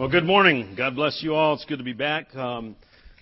Well, good morning. God bless you all. It's good to be back. Um,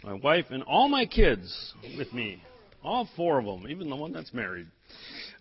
my wife and all my kids with me, all four of them, even the one that's married.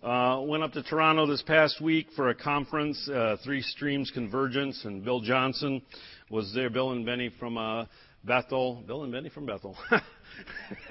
Uh, went up to Toronto this past week for a conference, uh, Three Streams Convergence, and Bill Johnson was there. Bill and Beni from uh, Bethel. Bill and Beni from Bethel.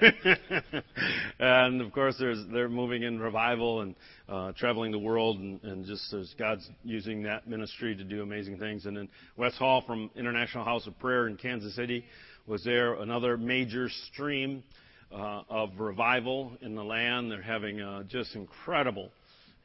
and of course, they're moving in revival and uh, traveling the world, and, and just as God's using that ministry to do amazing things. And then Wes Hall from International House of Prayer in Kansas City was there, another major stream uh, of revival in the land. They're having uh, just incredible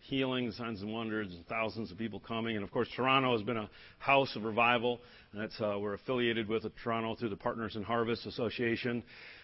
healing, signs and wonders, and thousands of people coming. And of course, Toronto has been a house of revival. And that's uh, we're affiliated with Toronto through the Partners in Harvest Association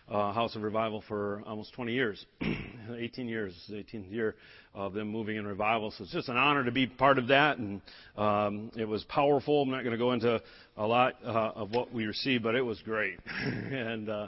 uh, House of Revival for almost 20 years, 18 years. This is the 18th year of them moving in revival. So it's just an honor to be part of that, and um, it was powerful. I'm not going to go into a lot uh, of what we received, but it was great, and uh,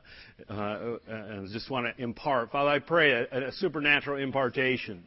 uh, and just want to impart. Father, I pray a, a supernatural impartation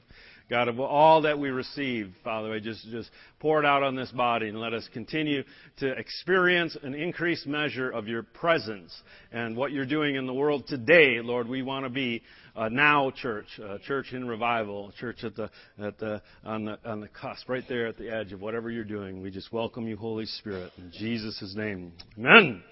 God, of all that we receive, Father, I just, just pour it out on this body and let us continue to experience an increased measure of your presence and what you're doing in the world today, Lord. We want to be a now church, a church in revival, a church at the, at the, on the, on the cusp, right there at the edge of whatever you're doing. We just welcome you, Holy Spirit, in Jesus' name. Amen.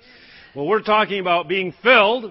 Well, we're talking about being filled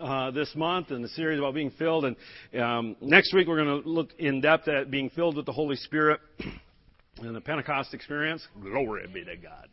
uh, this month in the series about being filled, and um, next week we're going to look in depth at being filled with the Holy Spirit and the Pentecost experience. Glory be to God.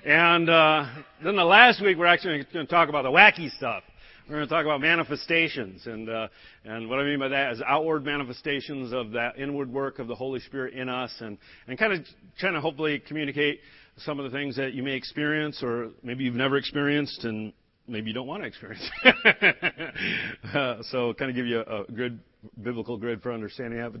And uh, then the last week we're actually going to talk about the wacky stuff. We're going to talk about manifestations, and uh, and what I mean by that is outward manifestations of that inward work of the Holy Spirit in us, and and kind of trying to hopefully communicate some of the things that you may experience or maybe you've never experienced and maybe you don't want to experience. uh, so kind of give you a, a good biblical grid for understanding that. But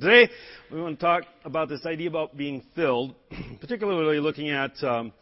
today we want to talk about this idea about being filled, particularly looking at um,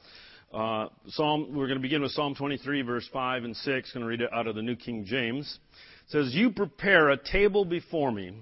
uh, Psalm. We're going to begin with Psalm 23, verse 5 and 6. I'm Going to read it out of the New King James. It says, "You prepare a table before me."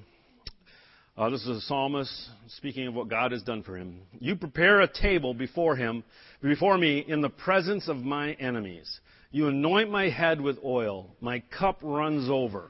Uh, this is a psalmist speaking of what God has done for him. You prepare a table before him, before me, in the presence of my enemies. You anoint my head with oil. My cup runs over.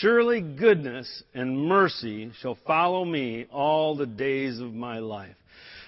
Surely goodness and mercy shall follow me all the days of my life.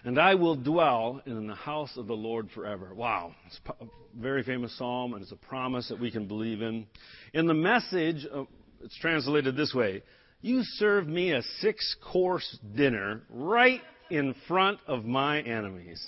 And I will dwell in the house of the Lord forever. Wow. It's a very famous psalm, and it's a promise that we can believe in. In the message, it's translated this way you serve me a six course dinner right in front of my enemies.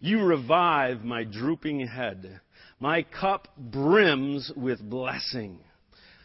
You revive my drooping head. My cup brims with blessing.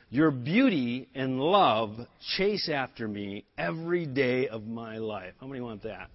Your beauty and love chase after me every day of my life. How many want that?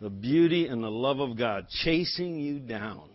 The beauty and the love of God chasing you down.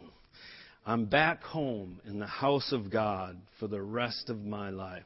I'm back home in the house of God for the rest of my life.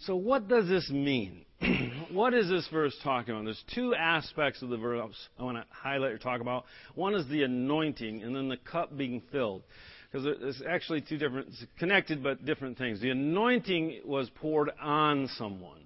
So, what does this mean? what is this verse talking about? There's two aspects of the verse I want to highlight or talk about. One is the anointing, and then the cup being filled. Because it's actually two different, connected but different things. The anointing was poured on someone.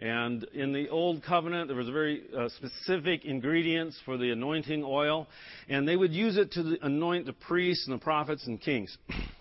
And in the Old Covenant, there was very uh, specific ingredients for the anointing oil, and they would use it to anoint the priests and the prophets and kings.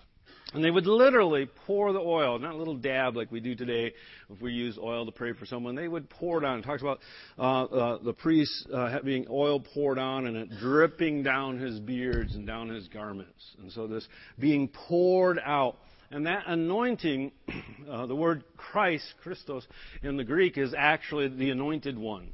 And they would literally pour the oil, not a little dab like we do today if we use oil to pray for someone. They would pour it on. It talks about uh, uh, the priest uh, having oil poured on and it dripping down his beards and down his garments. And so this being poured out. And that anointing, uh, the word Christ, Christos, in the Greek is actually the anointed one.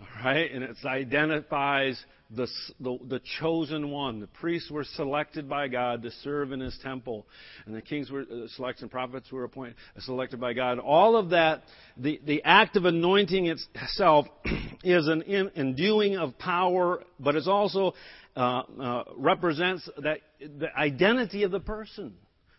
All right? And it identifies the, the, the, chosen one. The priests were selected by God to serve in his temple. And the kings were uh, selected and prophets were appointed, uh, selected by God. All of that, the, the act of anointing itself is an enduing of power, but it also uh, uh, represents that, the identity of the person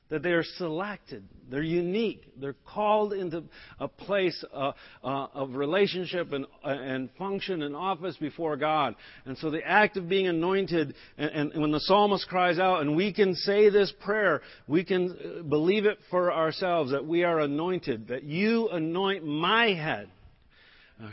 that they are selected, they're unique, they're called into a place uh, uh, of relationship and, uh, and function and office before God. And so the act of being anointed, and, and when the psalmist cries out, and we can say this prayer, we can uh, believe it for ourselves that we are anointed, that you anoint my head.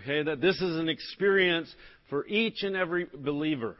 Okay, that this is an experience for each and every believer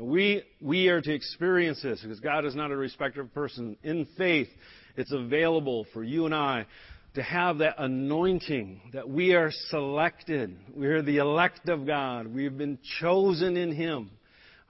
We, we are to experience this because God is not a respecter of person. In faith, it's available for you and I to have that anointing that we are selected. We are the elect of God. We've been chosen in Him.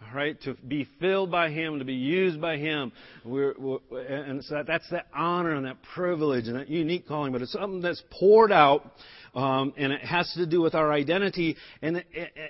All right, to be filled by Him, to be used by Him, we're, we're, and so that, that's that honor and that privilege and that unique calling. But it's something that's poured out, um, and it has to do with our identity, and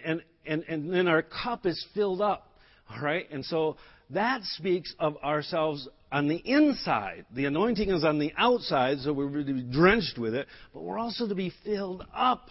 and and and then our cup is filled up. All right, and so that speaks of ourselves on the inside. The anointing is on the outside, so we're to be drenched with it, but we're also to be filled up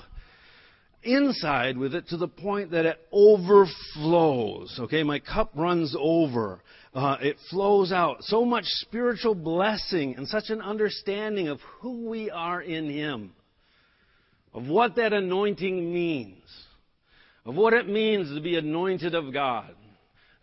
inside with it to the point that it overflows. Okay, my cup runs over. Uh, it flows out. So much spiritual blessing and such an understanding of who we are in Him, of what that anointing means, of what it means to be anointed of God,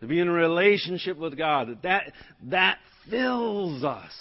to be in a relationship with God. That that, fills us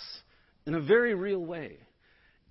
in a very real way,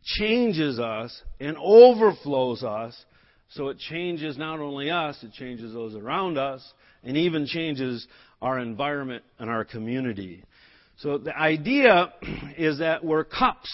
changes us and overflows us so it changes not only us, it changes those around us, and even changes our environment and our community. So the idea is that we're cups.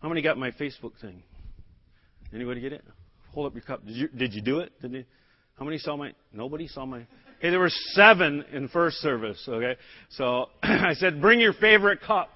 How many got my Facebook thing? Anybody get it? Hold up your cup. Did you, did you do it? Did you? How many saw my? Nobody saw my. Okay, there were seven in first service. Okay, so I said, bring your favorite cup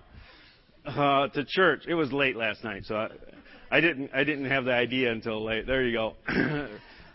uh, to church. It was late last night, so I, I didn't I didn't have the idea until late. There you go.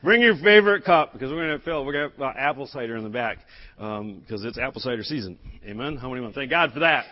Bring your favorite cup because we're going to fill. We're going to have uh, apple cider in the back because um, it's apple cider season. Amen. How many want thank God for that?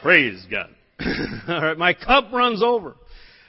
Praise God. All right, my cup runs over,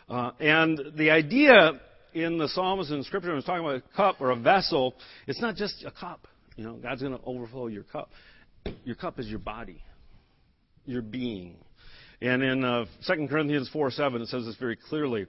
uh, and the idea in the Psalms and Scripture when it's talking about a cup or a vessel, it's not just a cup. You know, God's going to overflow your cup. Your cup is your body, your being. And in uh, 2 Corinthians 4 7, it says this very clearly.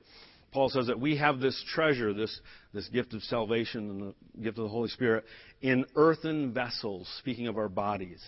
Paul says that we have this treasure, this, this gift of salvation and the gift of the Holy Spirit, in earthen vessels, speaking of our bodies.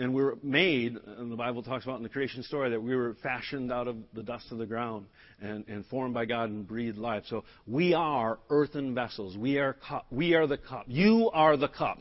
And we were made, and the Bible talks about in the creation story, that we were fashioned out of the dust of the ground and, and formed by God and breathed life. So we are earthen vessels. We are, cup. we are the cup. You are the cup.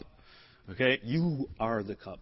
Okay? You are the cup.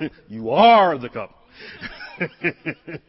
you are the cup.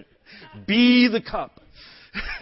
Be the cup.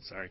Sorry.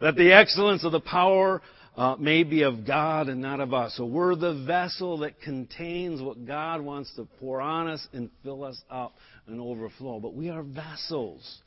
that the excellence of the power uh, may be of God and not of us. So we're the vessel that contains what God wants to pour on us and fill us up and overflow. But we are vessels.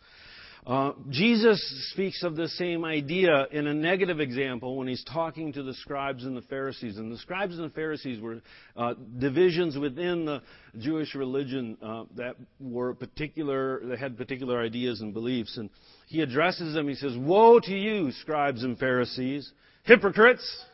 Uh, Jesus speaks of the same idea in a negative example when he's talking to the scribes and the Pharisees. And the scribes and the Pharisees were uh, divisions within the Jewish religion uh, that were particular, that had particular ideas and beliefs. And he addresses them. He says, "Woe to you, scribes and Pharisees, hypocrites!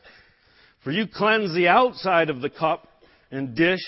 For you cleanse the outside of the cup and dish,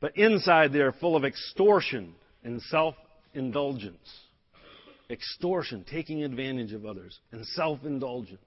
but inside they are full of extortion and self-indulgence." Extortion, taking advantage of others, and self indulgence.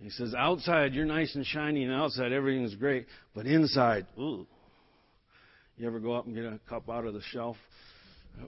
He says, outside you're nice and shiny, and outside everything's great, but inside, ooh. You ever go up and get a cup out of the shelf,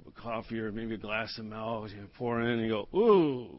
a coffee or maybe a glass of milk, you pour it in and you go, ooh,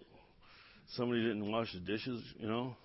somebody didn't wash the dishes, you know?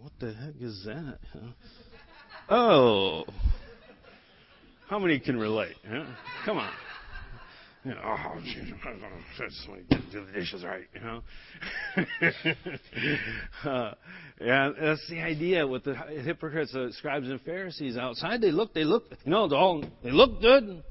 What the heck is that? Oh. How many can relate? Huh? Come on you know, oh, geez, do the dishes right, you know. uh, that's the idea with the hypocrites, the scribes and Pharisees. Outside they look, they look, you know, all they look good,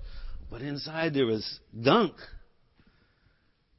but inside there was gunk,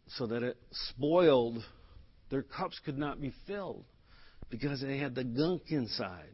so that it spoiled. Their cups could not be filled because they had the gunk inside.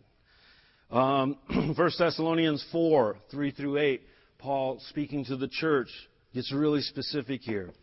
Um, 1 Thessalonians 4, 3 through 8, Paul speaking to the church gets really specific here. It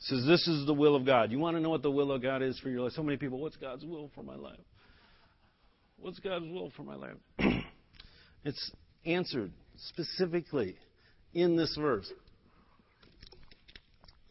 says, This is the will of God. You want to know what the will of God is for your life? So many people, what's God's will for my life? What's God's will for my life? it's answered specifically in this verse.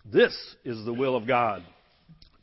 This is the will of God,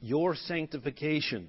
your sanctification.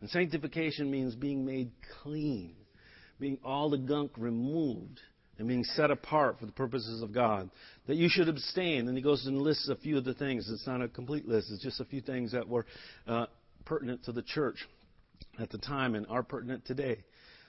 And sanctification means being made clean, being all the gunk removed and being set apart for the purposes of God. That you should abstain. And he goes and lists a few of the things. It's not a complete list, it's just a few things that were uh, pertinent to the church at the time and are pertinent today.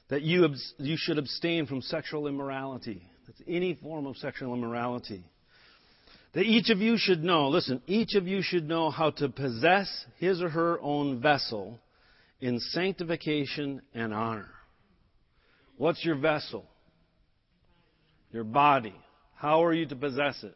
that you, you should abstain from sexual immorality. That's any form of sexual immorality. That each of you should know, listen, each of you should know how to possess his or her own vessel in sanctification and honor. What's your vessel? Your body. How are you to possess it?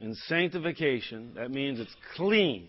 In sanctification, that means it's clean,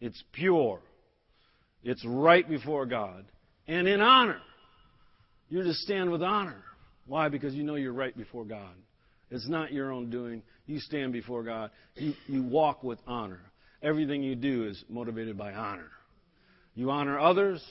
it's pure, it's right before God. And in honor, you're to stand with honor. Why? Because you know you're right before God. It's not your own doing. You stand before God. You, you walk with honor. Everything you do is motivated by honor. You honor others.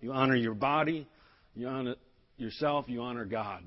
You honor your body. You honor yourself. You honor God.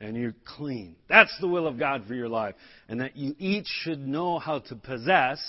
And you're clean. That's the will of God for your life. And that you each should know how to possess,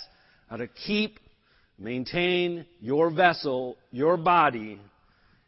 how to keep, maintain your vessel, your body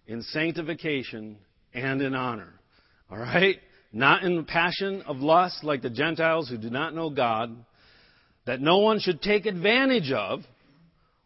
in sanctification and in honor. All right? Not in the passion of lust like the Gentiles who do not know God, that no one should take advantage of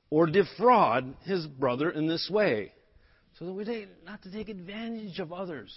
or defraud his brother in this way. So that we take, not to take advantage of others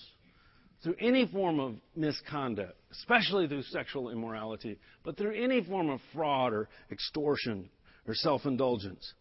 through any form of misconduct, especially through sexual immorality, but through any form of fraud or extortion or self indulgence.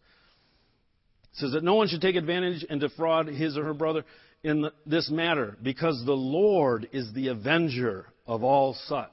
It says that no one should take advantage and defraud his or her brother in this matter, because the Lord is the avenger of all such.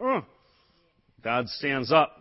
Uh, God stands up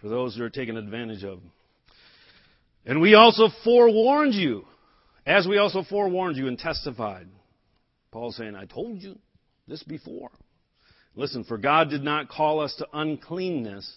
for those who are taken advantage of. And we also forewarned you, as we also forewarned you and testified. Paul's saying, I told you this before. Listen, for God did not call us to uncleanness,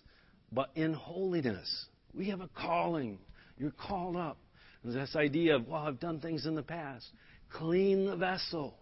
but in holiness. We have a calling. You're called up. There's this idea of, well, I've done things in the past. Clean the vessel.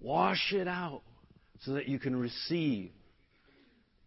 Wash it out so that you can receive.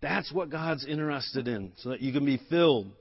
That's what God's interested in, so that you can be filled.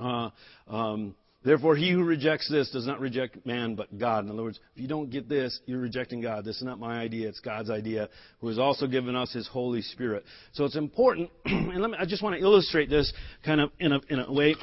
Uh, um, Therefore, he who rejects this does not reject man, but God. In other words, if you don't get this, you're rejecting God. This is not my idea, it's God's idea, who has also given us his Holy Spirit. So it's important, and let me, I just want to illustrate this kind of in a, in a way.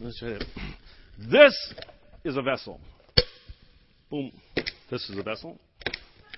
Let's try it. This is a vessel. Boom. This is a vessel.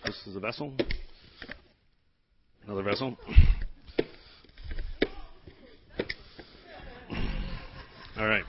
This is a vessel. Another vessel. All right.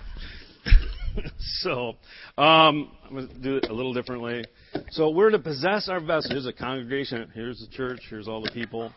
So, um, I'm going to do it a little differently. So, we're to possess our vessel. Here's a congregation. Here's the church. Here's all the people.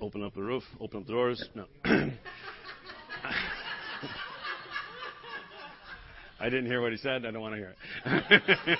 Open up the roof. Open up the doors. No. I didn't hear what he said. I don't want to hear it.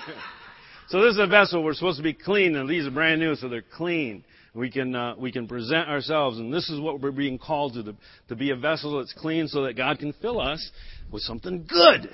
so this is a vessel. We're supposed to be clean, and these are brand new, so they're clean. We can uh, we can present ourselves, and this is what we're being called to: to be a vessel that's clean, so that God can fill us with something good.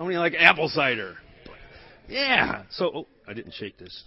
Many like apple cider? Yeah. So oh, I didn't shake this.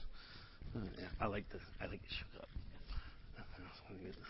I like the I like it shook up.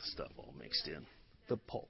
Stuff all mixed in. The pulp.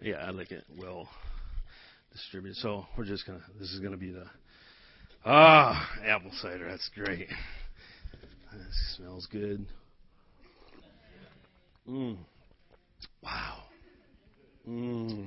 Yeah, I like it well distributed. So we're just gonna. This is gonna be the ah apple cider. That's great. This smells good. Mmm. Wow. Mmm.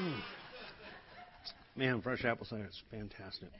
Mm. Man, fresh apple cider is fantastic.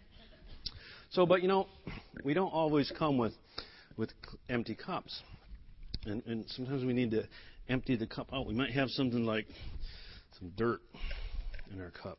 So, but you know, we don't always come with with empty cups, and, and sometimes we need to empty the cup out. We might have something like some dirt in our cup.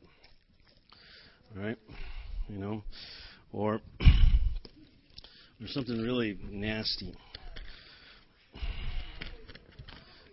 All right? You know? Or or something really nasty.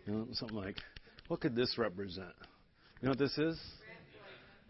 You know, something like, what could this represent? You know what this is?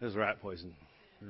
Is rat poison. Yeah.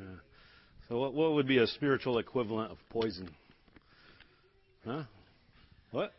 So, what, what would be a spiritual equivalent of poison? Huh? What?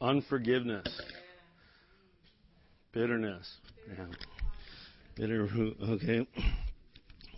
Unforgiveness. Bitterness. Yeah. Bitter root. Okay.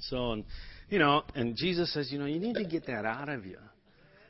So, and, you know, and Jesus says, you know, you need to get that out of you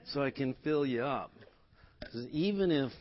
so I can fill you up. Even if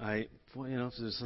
I, you know, if there's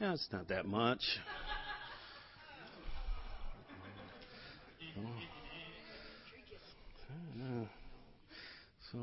yeah, it's not that much. Uh, so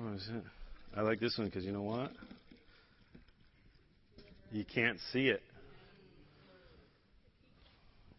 I like this one because you know what? You can't see it.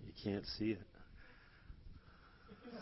You can't see it.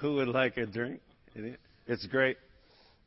Who would like a drink? It's great.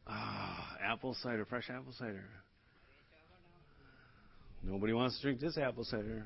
Oh, apple cider, fresh apple cider. Nobody wants to drink this apple cider.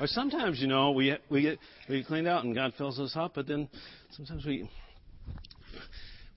Or sometimes, you know, we we get we get cleaned out and God fills us up, but then sometimes we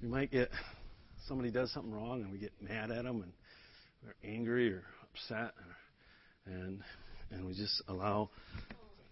we might get somebody does something wrong and we get mad at them and we're angry or upset and and we just allow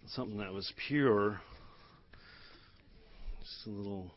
something that was pure just a little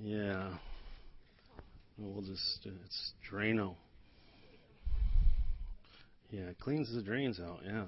yeah. We'll just it's Drano. Yeah it cleans the drains out yeah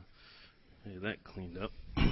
Hey, that cleaned up. Does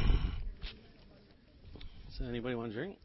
anybody want to drink?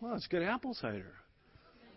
Well, it's good apple cider.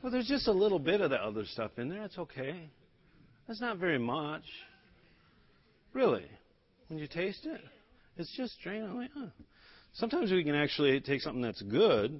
Well, there's just a little bit of the other stuff in there. It's okay. That's not very much. Really. When you taste it, it's just. Huh. Sometimes we can actually take something that's good.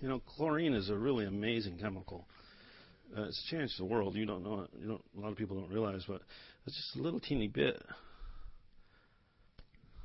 You know, chlorine is a really amazing chemical. Uh, it's changed the world. You don't know it. You don't, a lot of people don't realize, but it's just a little teeny bit.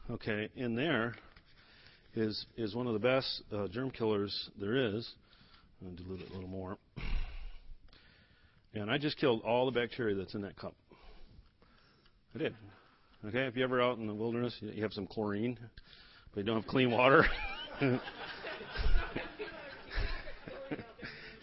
Okay, in there is is one of the best uh, germ killers there is. I'll dilute it a little more. And I just killed all the bacteria that's in that cup. I did. Okay, if you're ever out in the wilderness, you have some chlorine, but you don't have clean water.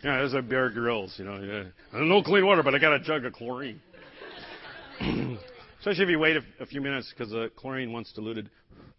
Yeah, those are Bear Grylls, you know. Yeah. No clean water, but I got a jug of chlorine. Especially if you wait a, a few minutes, because the chlorine, once diluted,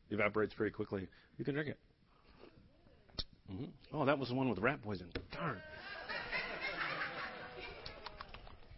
evaporates very quickly. You can drink it. Mm-hmm. Oh, that was the one with rat poison. Darn.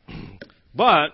but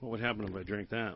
what would happen if I drank that?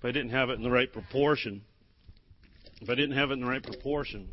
If I didn't have it in the right proportion. If I didn't have it in the right proportion,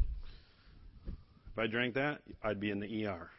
if I drank that, I'd be in the ER.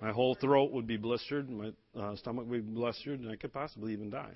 My whole throat would be blistered, my uh, stomach would be blistered, and I could possibly even die.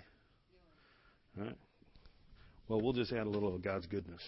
All right? Well, we'll just add a little of God's goodness.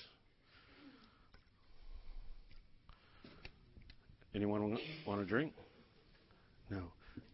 Anyone want to drink? No.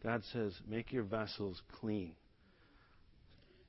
God says, make your vessels clean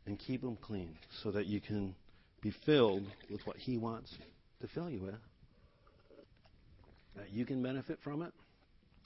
and keep them clean so that you can be filled with what He wants to fill you with. That you can benefit from it,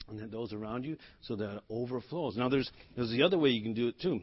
and that those around you, so that it overflows. Now, there's there's the other way you can do it too,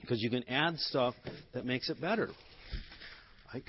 because you can add stuff that makes it better. Like,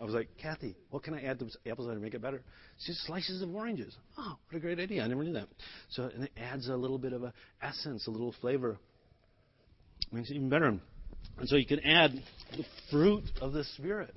I was like, Kathy, what can I add to apple cider to make it better? It's just slices of oranges. Oh, what a great idea! I never knew that. So, and it adds a little bit of a essence, a little flavor. Makes it even better. And so you can add the fruit of the Spirit.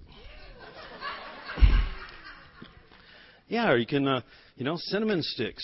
yeah, or you can, uh, you know, cinnamon sticks,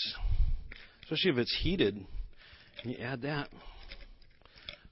especially if it's heated. And you add that.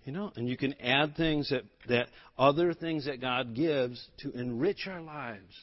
You know, and you can add things that, that other things that God gives to enrich our lives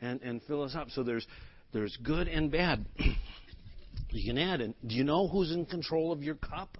and, and fill us up. So there's there's good and bad. you can add. And do you know who's in control of your cup?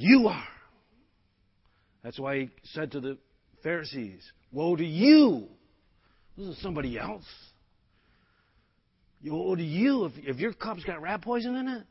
You are. That's why he said to the Pharisees, Woe to you! This is somebody else. Woe to you if, if your cup's got rat poison in it.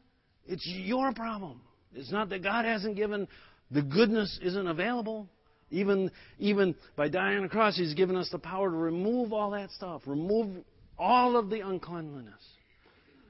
It's your problem. It's not that God hasn't given, the goodness isn't available. Even, even by dying on the cross, He's given us the power to remove all that stuff, remove all of the uncleanliness,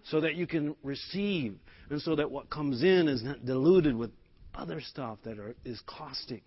so that you can receive, and so that what comes in is not diluted with other stuff that are, is caustic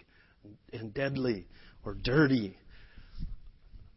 and deadly or dirty.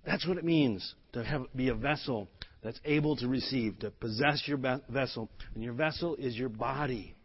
That's what it means to have, be a vessel that's able to receive, to possess your vessel. And your vessel is your body.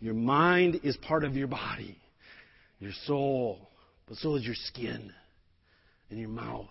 Your mind is part of your body, your soul, but so is your skin and your mouth.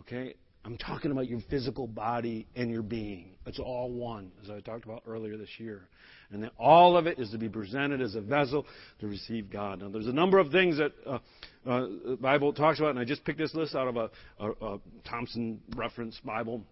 Okay? I'm talking about your physical body and your being. It's all one, as I talked about earlier this year. And all of it is to be presented as a vessel to receive God. Now, there's a number of things that uh, uh, the Bible talks about, and I just picked this list out of a, a, a Thompson reference Bible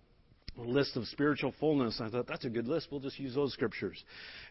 a list of spiritual fullness. I thought that's a good list. We'll just use those scriptures.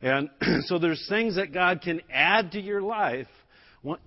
And so there's things that God can add to your life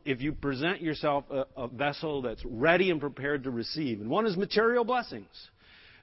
if you present yourself a, a vessel that's ready and prepared to receive. And one is material blessings.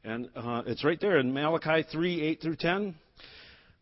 And uh, it's right there in Malachi 3 8 through 10.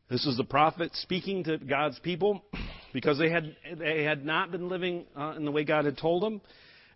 This is the prophet speaking to God's people because they had, they had not been living uh, in the way God had told them.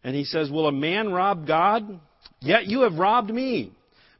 And he says, Will a man rob God? Yet you have robbed me.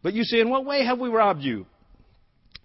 But you say, In what way have we robbed you?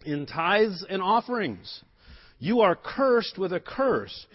In tithes and offerings. You are cursed with a curse,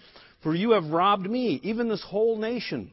for you have robbed me, even this whole nation.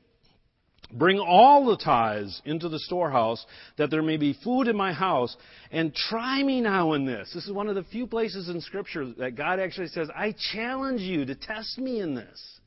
Bring all the tithes into the storehouse, that there may be food in my house, and try me now in this. This is one of the few places in Scripture that God actually says, I challenge you to test me in this.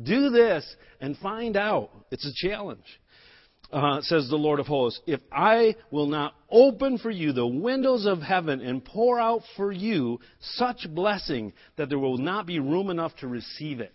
Do this and find out. It's a challenge. Uh, says the Lord of hosts, if I will not open for you the windows of heaven and pour out for you such blessing that there will not be room enough to receive it.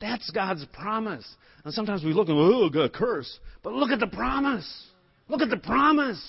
That's God's promise. And sometimes we look and, go, oh, God, curse. But look at the promise. Look at the promise.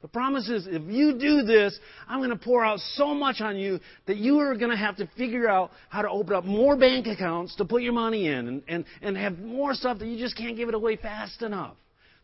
The promise is if you do this, I'm going to pour out so much on you that you are going to have to figure out how to open up more bank accounts to put your money in and, and, and have more stuff that you just can't give it away fast enough.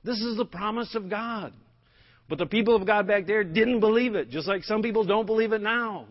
This is the promise of God. But the people of God back there didn't believe it, just like some people don't believe it now.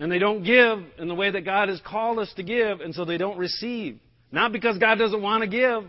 And they don't give in the way that God has called us to give, and so they don't receive. Not because God doesn't want to give.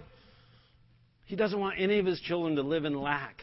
He doesn't want any of His children to live in lack,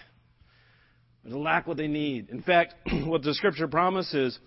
to lack what they need. In fact, what the Scripture promises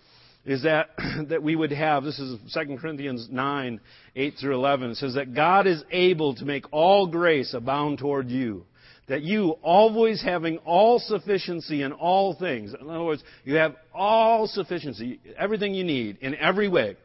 is that, that we would have, this is 2 Corinthians 9, 8 through 11, it says that God is able to make all grace abound toward you that you, always having all sufficiency in all things, in other words, you have all sufficiency, everything you need in every way,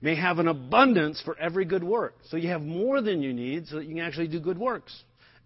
may have an abundance for every good work. So you have more than you need so that you can actually do good works.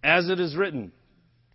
As it is written,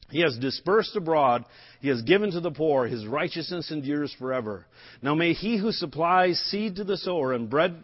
He has dispersed abroad, He has given to the poor, His righteousness endures forever. Now may He who supplies seed to the sower and bread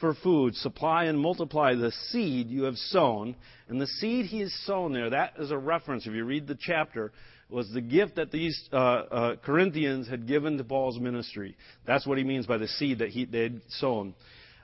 for food, supply and multiply the seed you have sown. And the seed he has sown there, that is a reference, if you read the chapter, was the gift that these uh, uh, Corinthians had given to Paul's ministry. That's what he means by the seed that he, they had sown.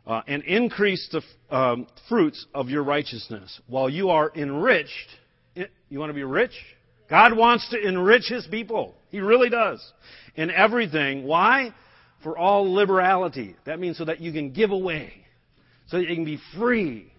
Uh, and increase the um, fruits of your righteousness while you are enriched. You want to be rich? God wants to enrich his people. He really does. In everything. Why? For all liberality. That means so that you can give away so that you can be free,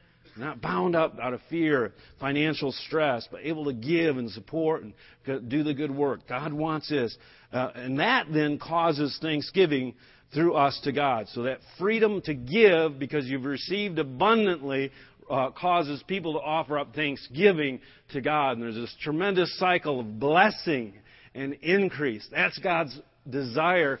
not bound up out of fear, financial stress, but able to give and support and do the good work. God wants this. Uh, and that then causes thanksgiving through us to God. So that freedom to give because you've received abundantly uh, causes people to offer up thanksgiving to God. And there's this tremendous cycle of blessing and increase. That's God's desire,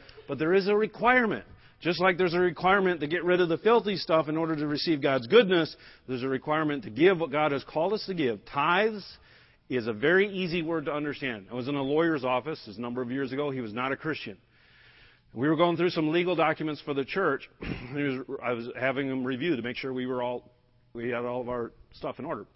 but there is a requirement. Just like there's a requirement to get rid of the filthy stuff in order to receive God's goodness, there's a requirement to give what God has called us to give. Tithes is a very easy word to understand. I was in a lawyer's office a number of years ago. He was not a Christian. We were going through some legal documents for the church. Was, I was having them review to make sure we were all we had all of our stuff in order.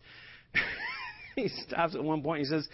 he stops at one point. He says,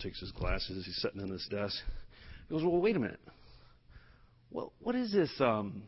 takes his glasses. He's sitting in his desk. He goes, "Well, wait a minute well, what is this um,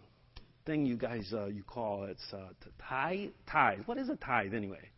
thing you guys uh, you call it's uh, tithe? Tithe. What is a tithe anyway?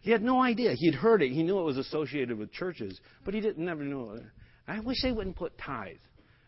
He had no idea. He'd heard it. He knew it was associated with churches, but he didn't never knew it. I wish they wouldn't put tithe.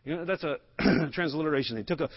You know, that's a transliteration. They took a,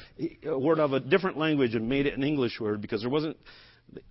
a word of a different language and made it an English word because there wasn't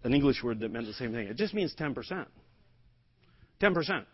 an English word that meant the same thing. It just means 10%. 10%.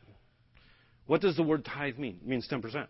What does the word tithe mean? It means 10%.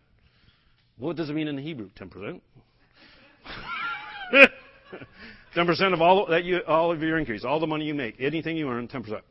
What does it mean in Hebrew? 10%. Ten percent of all that you all of your increase, all the money you make, anything you earn, ten percent.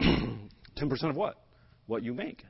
Ten percent of what? What you make.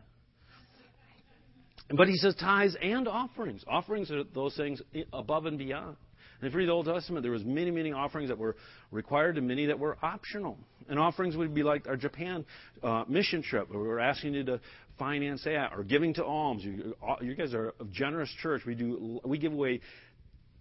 But he says tithes and offerings. Offerings are those things above and beyond. And if you read the Old Testament, there was many, many offerings that were required and many that were optional. And offerings would be like our Japan uh, mission trip, where we were asking you to finance that, or giving to alms. You, you guys are a generous church. We do we give away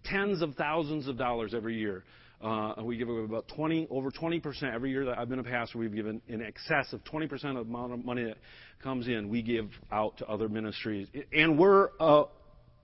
tens of thousands of dollars every year. Uh, we give away about 20, over 20% every year that I've been a pastor. We've given in excess of 20% of the amount of money that comes in. We give out to other ministries, and we're a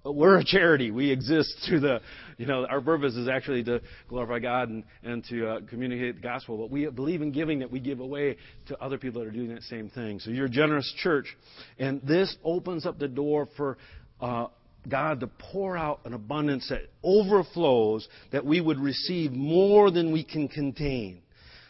we're a charity. We exist through the, you know, our purpose is actually to glorify God and, and to uh, communicate the gospel. But we believe in giving that we give away to other people that are doing that same thing. So you're a generous church. And this opens up the door for uh, God to pour out an abundance that overflows, that we would receive more than we can contain,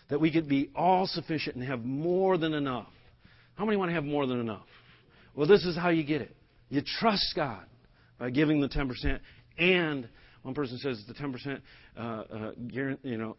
that we could be all sufficient and have more than enough. How many want to have more than enough? Well, this is how you get it. You trust God by giving the 10%, and one person says the 10% uh, uh, you know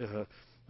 uh,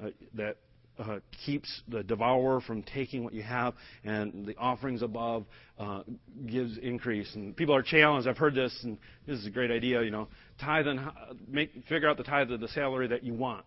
uh, that uh, keeps the devourer from taking what you have, and the offerings above uh, gives increase. And people are challenged. I've heard this, and this is a great idea. You know, tithe and make figure out the tithe of the salary that you want.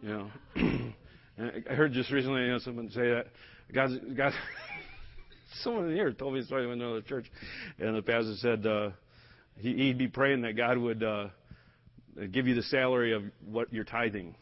You know, and I heard just recently you know, someone say that God's God. someone in here told me a story when I went to another church, and the pastor said uh, he, he'd be praying that God would uh, give you the salary of what you're tithing.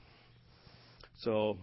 So,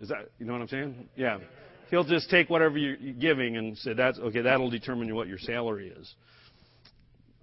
is that you know what I'm saying? Yeah. He'll just take whatever you're giving and say that's okay. That'll determine what your salary is.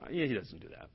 Uh, yeah, he doesn't do that.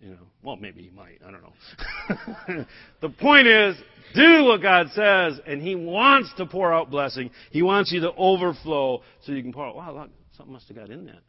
You know, well, maybe he might. I don't know. the point is, do what God says, and He wants to pour out blessing. He wants you to overflow so you can pour out. Wow, look, something must have got in that.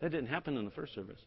That didn't happen in the first service.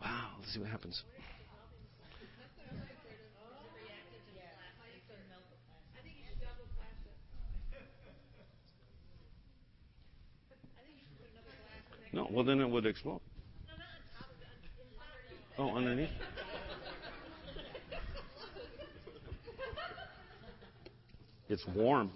Wow, let's see what happens. No, well then it would explode. Oh, underneath? It's warm.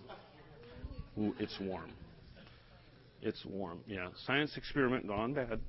Ooh, it's warm. It's warm. Yeah. Science experiment gone bad.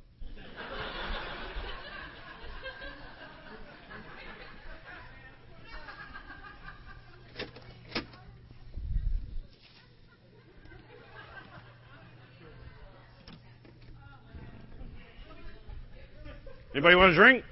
Anybody want a drink?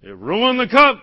It ruined the cup.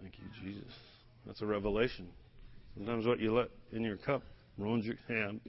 Thank you, Jesus. That's a revelation. Sometimes what you let in your cup ruins your hand.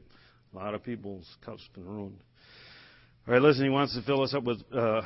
A lot of people's cups been ruined. All right, listen. He wants to fill us up with uh,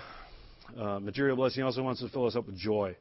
uh, material blessing. He also wants to fill us up with joy.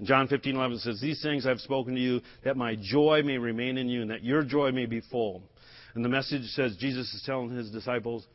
And John 15:11 says, "These things I've spoken to you, that my joy may remain in you, and that your joy may be full." And the message says Jesus is telling his disciples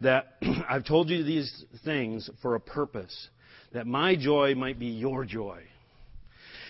that I've told you these things for a purpose, that my joy might be your joy,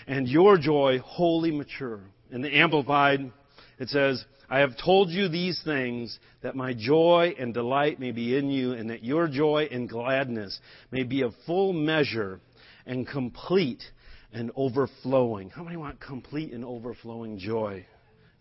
and your joy wholly mature. In the Amplified, it says, I have told you these things that my joy and delight may be in you, and that your joy and gladness may be of full measure and complete and overflowing. How many want complete and overflowing joy?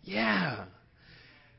Yeah.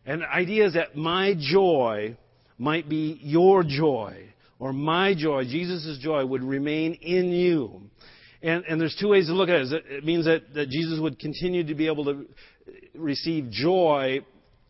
And the idea is that my joy might be your joy, or my joy, Jesus' joy, would remain in you. And, and there's two ways to look at it. It means that, that Jesus would continue to be able to receive joy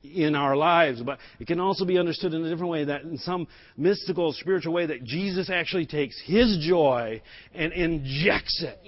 in our lives. But it can also be understood in a different way that in some mystical, spiritual way that Jesus actually takes His joy and injects it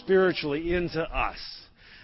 spiritually into us.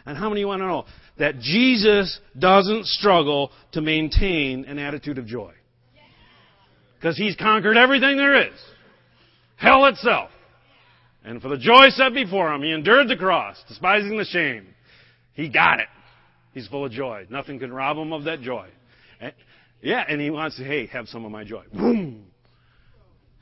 And how many want to know that Jesus doesn't struggle to maintain an attitude of joy? Because He's conquered everything there is. Hell itself. And for the joy set before Him, He endured the cross, despising the shame. He got it. He's full of joy. Nothing can rob him of that joy. And, yeah, and he wants to, hey, have some of my joy. Boom.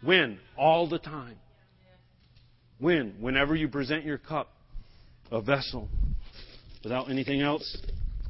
Win all the time. Win whenever you present your cup, a vessel, without anything else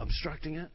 obstructing it.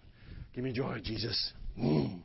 Give me joy, Jesus. Boom.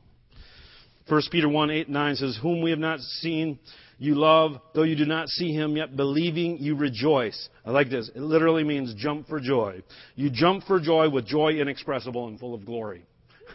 1 Peter 1 8 9 says, Whom we have not seen, you love, though you do not see him, yet believing you rejoice. I like this. It literally means jump for joy. You jump for joy with joy inexpressible and full of glory.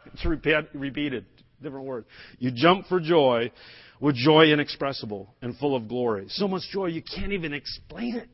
it's repeat, repeated, different word. You jump for joy with joy inexpressible and full of glory. So much joy you can't even explain it.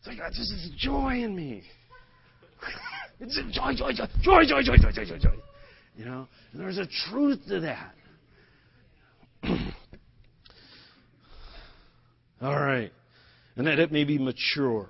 It's like, this is joy in me. it's joy, joy, joy, joy, joy, joy, joy, joy, joy, joy. You know, and there's a truth to that. All right. And that it may be mature.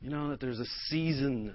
You know that there's a seasonness.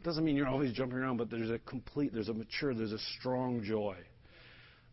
It doesn't mean you're always jumping around, but there's a complete, there's a mature, there's a strong joy.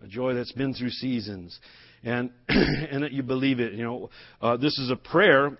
A joy that's been through seasons. And, and that you believe it. You know, uh, this is a prayer.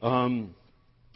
Um,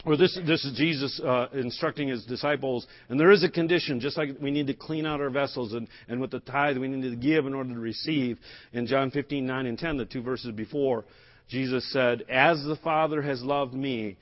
or this, this is Jesus uh, instructing his disciples, and there is a condition, just like we need to clean out our vessels, and, and with the tithe we need to give in order to receive. In John 15, 9 and 10, the two verses before, Jesus said, As the Father has loved me,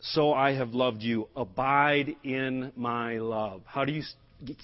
so I have loved you. Abide in my love. How do you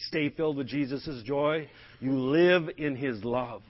stay filled with Jesus' joy? You live in his love.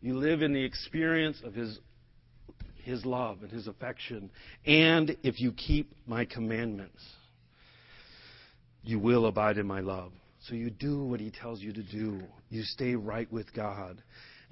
You live in the experience of his his love and his affection. And if you keep my commandments, you will abide in my love. So you do what he tells you to do. You stay right with God.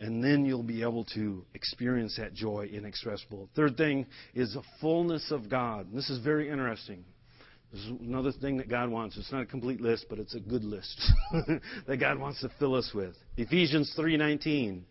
And then you'll be able to experience that joy inexpressible. Third thing is the fullness of God. This is very interesting. This is another thing that God wants. It's not a complete list, but it's a good list that God wants to fill us with. Ephesians 3:19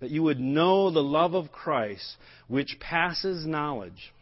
that you would know the love of Christ which passes knowledge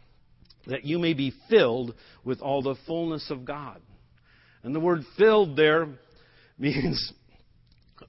that you may be filled with all the fullness of God. And the word filled there means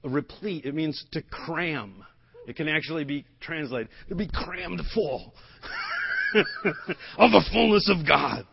replete. It means to cram. It can actually be translated to be crammed full of the fullness of God.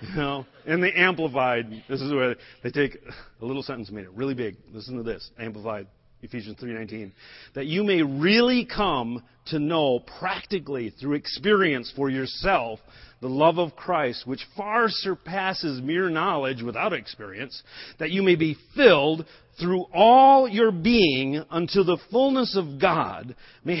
You know, and the amplified, this is where they take a little sentence made it really big. Listen to this, amplified, Ephesians 3:19. That you may really come to know practically through experience for yourself the love of Christ, which far surpasses mere knowledge without experience, that you may be filled through all your being until the fullness of God may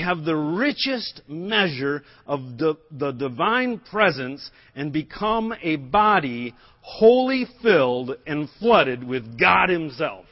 have the richest measure of the, the divine presence and become a body wholly filled and flooded with God Himself.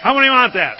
How many want that?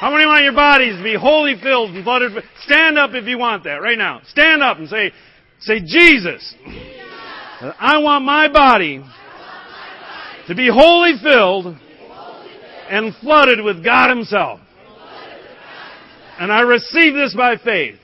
How many want your bodies to be wholly filled and flooded? Stand up if you want that right now. Stand up and say, say, Jesus, I want my body to be wholly filled and flooded with God Himself. And I receive this by faith.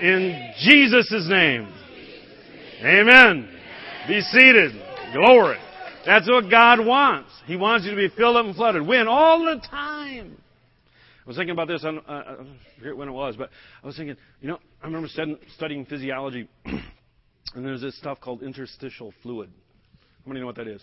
In Jesus' name. Amen. Be seated. Glory. That's what God wants. He wants you to be filled up and flooded. When? All the time. I was thinking about this, I forget when it was, but I was thinking, you know, I remember studying physiology, and there's this stuff called interstitial fluid. How many know what that is?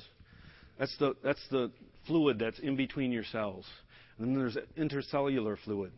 That's the, that's the fluid that's in between your cells. And then there's intercellular fluid.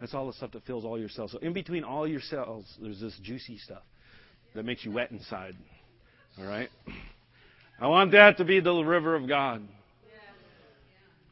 That's all the stuff that fills all your cells. So in between all your cells, there's this juicy stuff that makes you wet inside. All right? I want that to be the river of God.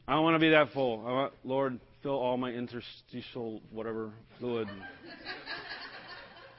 I want to be that full. I want, Lord, fill all my interstitial whatever fluid.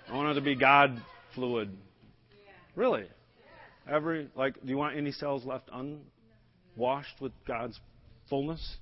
I want it to be God fluid. Really? Every like, do you want any cells left un? Washed with God's fullness.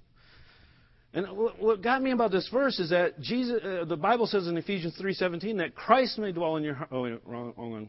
And what got me about this verse is that Jesus, uh, the Bible says in Ephesians 3:17 that Christ may dwell in your. Oh, wrong, wrong.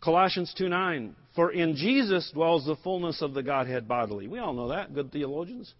Colossians 2:9. For in Jesus dwells the fullness of the Godhead bodily. We all know that, good theologians.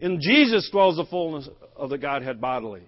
In Jesus dwells the fullness of the Godhead bodily.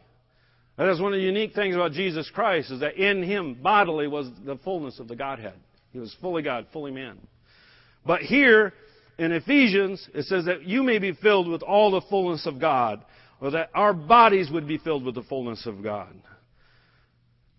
That's one of the unique things about Jesus Christ is that in Him bodily was the fullness of the Godhead. He was fully God, fully man. But here in Ephesians, it says that you may be filled with all the fullness of God, or that our bodies would be filled with the fullness of God.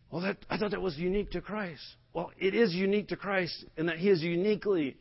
Well, that, I thought that was unique to Christ. Well, it is unique to Christ in that He is uniquely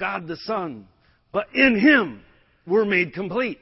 God the Son. But in Him, we're made complete.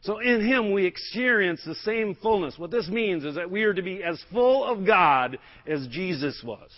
So in Him, we experience the same fullness. What this means is that we are to be as full of God as Jesus was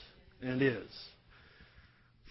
and is.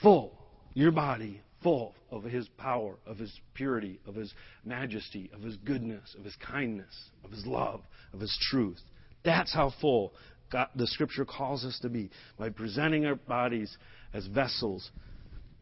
Full. Your body full of His power, of His purity, of His majesty, of His goodness, of His kindness, of His love, of His truth. That's how full God, the Scripture calls us to be by presenting our bodies as vessels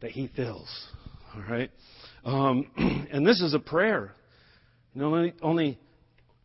that He fills. All right, um, and this is a prayer. You know, only, only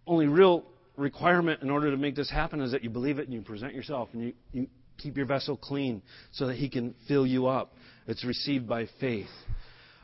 only real requirement in order to make this happen is that you believe it and you present yourself and you, you keep your vessel clean so that He can fill you up. It's received by faith.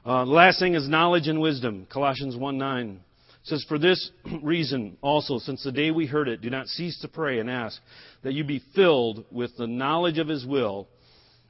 Uh, the last thing is knowledge and wisdom. Colossians 1 9 says, For this reason also, since the day we heard it, do not cease to pray and ask that you be filled with the knowledge of His will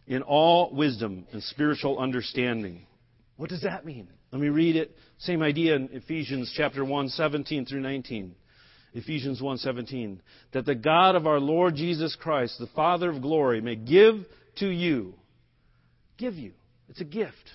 in all wisdom and spiritual understanding. What does that mean? Let me read it. Same idea in Ephesians chapter 1, 17 through 19. Ephesians 1:17 that the God of our Lord Jesus Christ the Father of glory may give to you give you. It's a gift.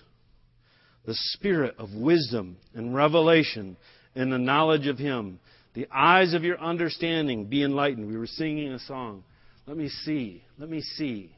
The spirit of wisdom and revelation and the knowledge of him. The eyes of your understanding be enlightened. We were singing a song. Let me see. Let me see.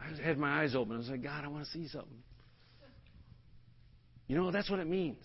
I had my eyes open. I was like God I want to see something. You know that's what it means.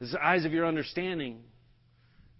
It's the eyes of your understanding.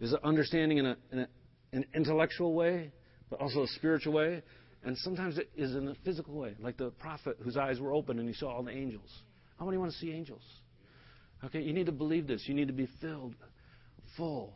An understanding in, a, in a, an intellectual way, but also a spiritual way. And sometimes it is in a physical way, like the prophet whose eyes were open and he saw all the angels. How many want to see angels? Okay, you need to believe this. You need to be filled, full.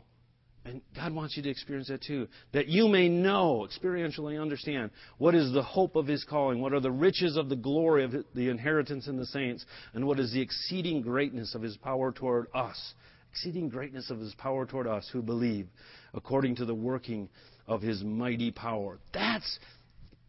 And God wants you to experience that too. That you may know, experientially understand, what is the hope of His calling, what are the riches of the glory of the inheritance in the saints, and what is the exceeding greatness of His power toward us exceeding greatness of his power toward us who believe, according to the working of his mighty power. That's,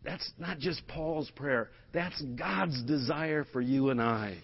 that's not just Paul's prayer, that's God's desire for you and I.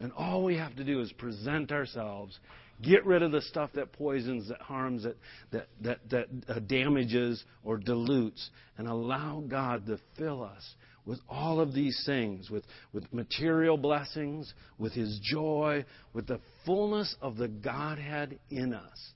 And all we have to do is present ourselves, get rid of the stuff that poisons, that harms, that, that, that, that uh, damages or dilutes, and allow God to fill us with all of these things, with, with material blessings, with His joy, with the fullness of the Godhead in us,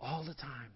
all the time.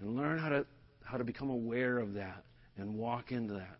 And learn how to, how to become aware of that and walk into that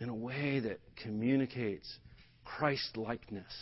in a way that communicates Christ likeness.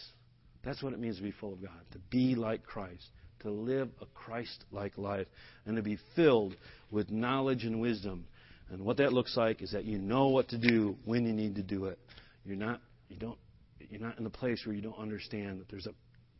That's what it means to be full of God, to be like Christ, to live a Christ like life, and to be filled with knowledge and wisdom and what that looks like is that you know what to do when you need to do it. You're not you don't you're not in the place where you don't understand that there's a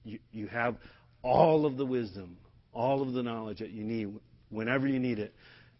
you, you have all of the wisdom, all of the knowledge that you need whenever you need it.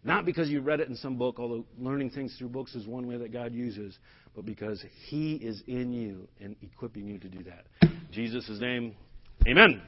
Not because you read it in some book, although learning things through books is one way that God uses, but because He is in you and equipping you to do that. Jesus' name, Amen.